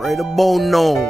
Ray the Bone known.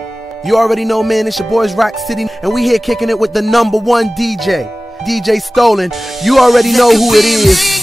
You already know, man, it's your boys Rock City, and we here kicking it with the number one DJ, DJ Stolen. You already know who it is.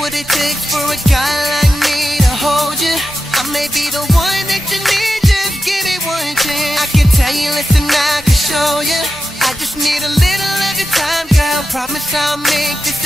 What it takes for a guy like me to hold you, I may be the one that you need. Just give me one chance. I can tell you, listen, I can show you. I just need a little of your time, girl. Promise I'll make this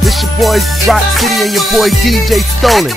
This your boys Rock City and your boy DJ Stolen.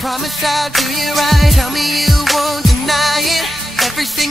Promise I'll do you right.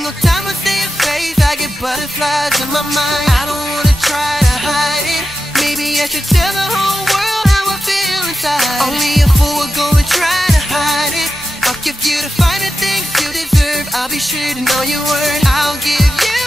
Single time I see your face, I get butterflies in my mind. I don't wanna try to hide it. Maybe I should tell the whole world how I feel inside. Only a fool would go and try to hide it. I'll give you the finer things you deserve. I'll be sure to know your word. I'll give you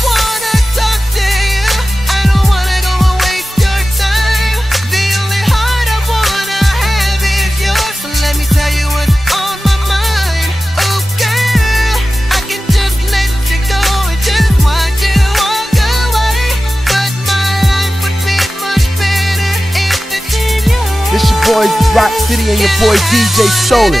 boys Rock City and your boy DJ Stolen.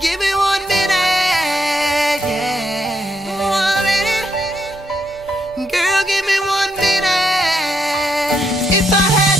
Give me one minute, yeah. One minute. Girl, give me one minute. If I had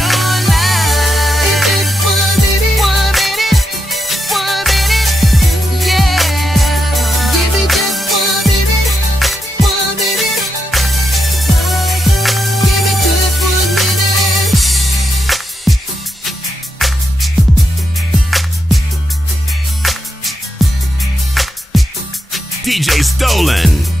DJ Stolen.